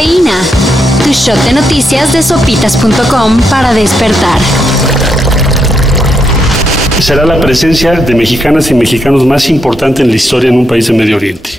Cafeína. Tu shot de noticias de sopitas.com para despertar. Será la presencia de mexicanas y mexicanos más importante en la historia en un país de Medio Oriente.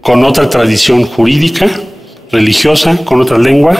Con otra tradición jurídica, religiosa, con otra lengua.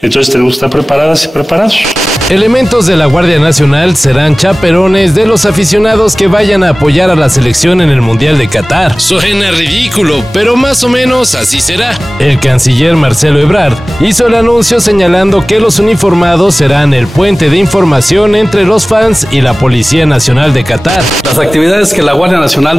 Entonces tenemos que estar preparadas y preparados. Elementos de la Guardia Nacional serán chaperones de los aficionados que vayan a apoyar a la selección en el Mundial de Qatar. Suena ridículo, pero más o menos así será. El canciller Marcelo Ebrard hizo el anuncio señalando que los uniformados serán el puente de información entre los fans y la Policía Nacional de Qatar. Las actividades que la Guardia Nacional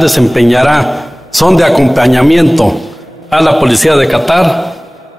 desempeñará son de acompañamiento a la Policía de Qatar,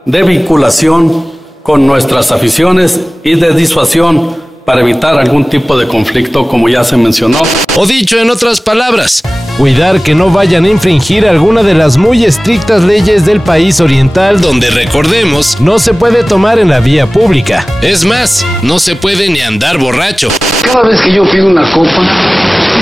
de vinculación con nuestras aficiones y de disuasión para evitar algún tipo de conflicto como ya se mencionó. O dicho en otras palabras, Cuidar que no vayan a infringir alguna de las muy estrictas leyes del país oriental donde recordemos, no se puede tomar en la vía pública. es más, no se puede ni andar borracho. Cada vez que yo pido una copa,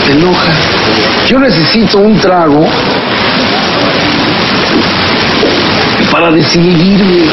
te enoja. Yo necesito un trago para decidirme,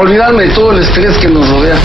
olvidarme de todo el estrés que nos rodea.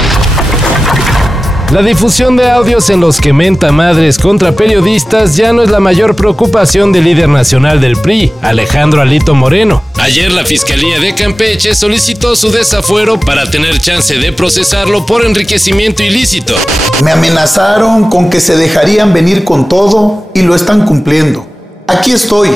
La difusión de audios en los que menta madres contra periodistas ya no es la mayor preocupación del líder nacional del PRI, Alejandro Alito Moreno. Ayer la Fiscalía de Campeche solicitó su desafuero para tener chance de procesarlo por enriquecimiento ilícito. Me amenazaron con que se dejarían venir con todo y lo están cumpliendo. Aquí estoy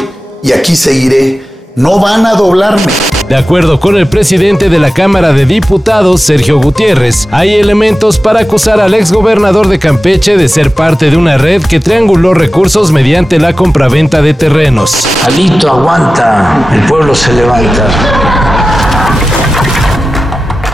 y aquí seguiré. No van a doblarme. De acuerdo con el presidente de la Cámara de Diputados, Sergio Gutiérrez, hay elementos para acusar al exgobernador de Campeche de ser parte de una red que trianguló recursos mediante la compraventa de terrenos. Alito aguanta, el pueblo se levanta.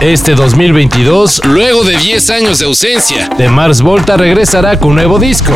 Este 2022, Luego de 10 años de ausencia, de Mars Volta regresará con nuevo disco.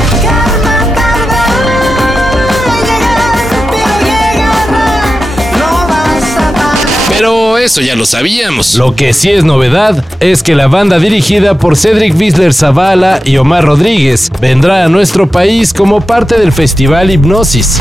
Eso ya lo sabíamos. Lo que sí es novedad es que la banda dirigida por Cedric Bisler Zavala y Omar Rodríguez vendrá a nuestro país como parte del festival Hipnosis.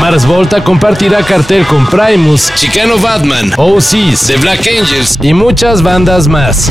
Mars Volta compartirá cartel con Primus, Chicano Batman, OCs The Black Angels, y muchas bandas más.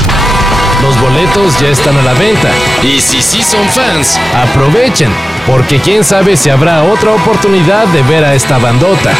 Los boletos ya están a la venta. y si sí son fans, Aprovechen, porque quién sabe si habrá otra oportunidad de ver a esta bandota.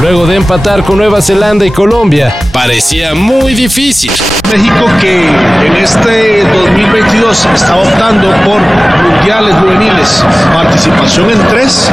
Luego de empatar con Nueva Zelanda y Colombia, parecía muy difícil. México que en este 2022 está optando por mundiales juveniles, participación en tres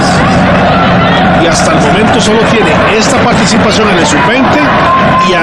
y hasta el momento solo tiene esta participación en el sub-20 y a,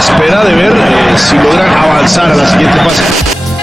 espera- de ver eh, si logran avanzar a la siguiente fase.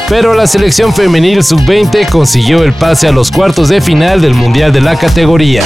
pero la selección femenil sub-20 consiguió el pase a los cuartos de final del Mundial de la categoría.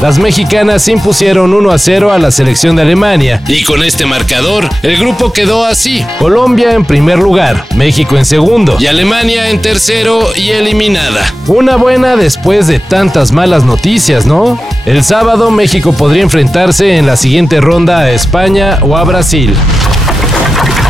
Las mexicanas impusieron 1 a 0 a la selección de Alemania. Y con este marcador, el grupo quedó así. Colombia en primer lugar, México en segundo. Y Alemania en tercero y eliminada. Una buena después de tantas malas noticias, ¿no? El sábado México podría enfrentarse en la siguiente ronda a España o a Brasil.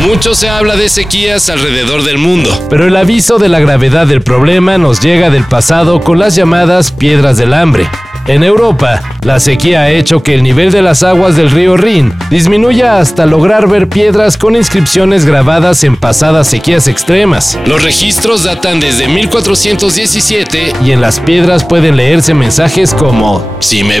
Mucho se habla de sequías alrededor del mundo. Pero el aviso de la gravedad del problema nos llega del pasado con las llamadas piedras del hambre. En Europa, la sequía ha hecho que el nivel de las aguas del río Rin disminuya hasta lograr ver piedras con inscripciones grabadas en pasadas sequías extremas. Los registros datan desde 1417. Y en las piedras pueden leerse mensajes como Si me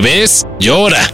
ves, llora.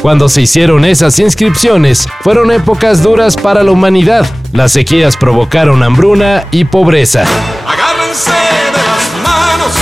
Cuando se hicieron esas inscripciones, fueron épocas duras para la humanidad. Las sequías provocaron hambruna y pobreza. Agárrense de las manos.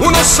Unos